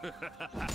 First blood.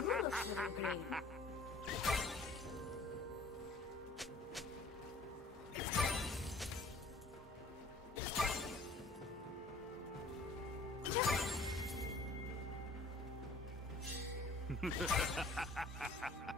you look little green. Ha ha ha ha ha!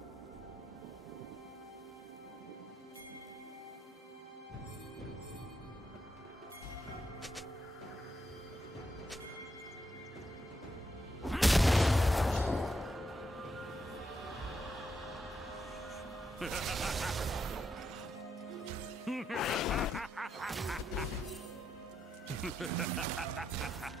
Ha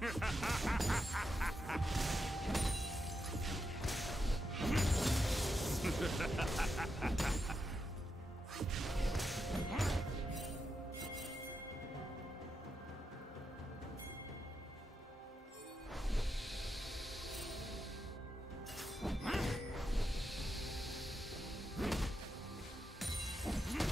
Ha ha ha ha ha!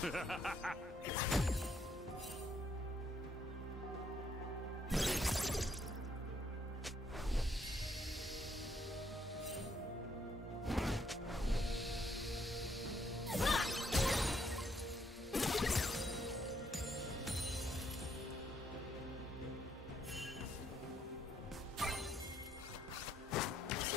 Ha ha!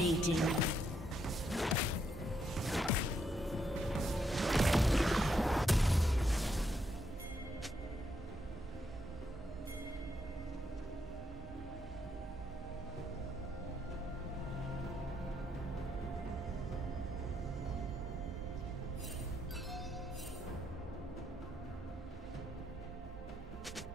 Dominating.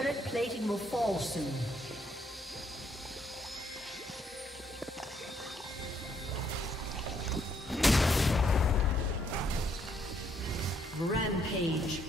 Turret plating will fall soon. Rampage.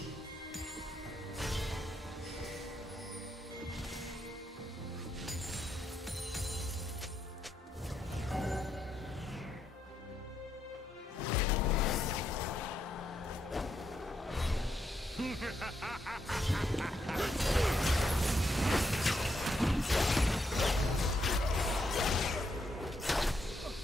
Killing